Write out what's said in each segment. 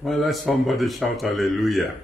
Well, let somebody shout hallelujah.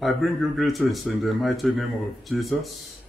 I bring you greetings in the mighty name of Jesus,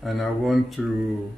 and I want to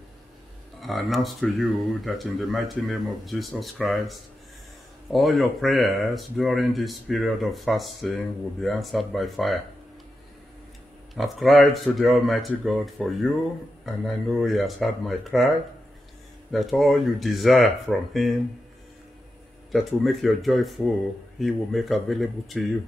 announce to you that in the mighty name of Jesus Christ, all your prayers during this period of fasting will be answered by fire. I've cried to the Almighty God for you, and I know He has heard my cry, that all you desire from Him that will make your joy full, He will make available to you.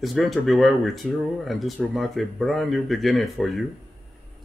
It's going to be well with you, and this will mark a brand new beginning for you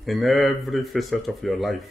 in every facet of your life.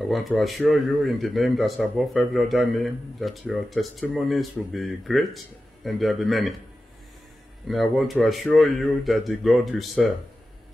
I want to assure you, in the name that's above every other name, that your testimonies will be great and there will be many. And I want to assure you that the God you serve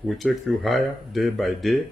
will take you higher day by day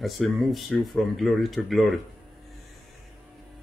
as He moves you from glory to glory.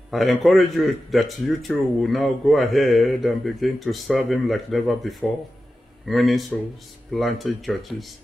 I encourage you that you too will now go ahead and begin to serve Him like never before, winning souls, planting churches,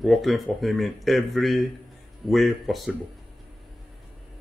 working for Him in every way possible.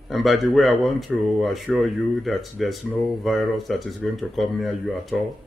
And by the way, I want to assure you that there's no virus that is going to come near you at all,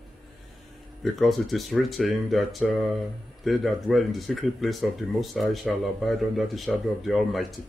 because it is written that uh, they that dwell in the secret place of the Most High shall abide under the shadow of the Almighty.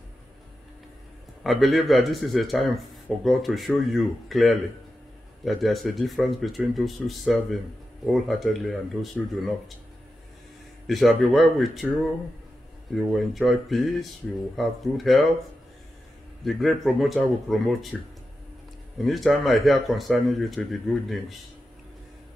I believe that this is a time for God to show you clearly that there's a difference between those who serve Him wholeheartedly and those who do not. It shall be well with you. You will enjoy peace. You will have good health. The great promoter will promote you. And each time I hear concerning you, it will be good news.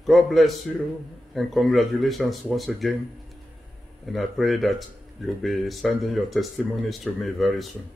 God bless you and congratulations once again. And I pray that you'll be sending your testimonies to me very soon.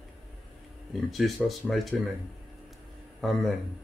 In Jesus' mighty name. Amen.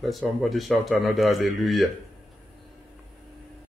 Let somebody shout another hallelujah.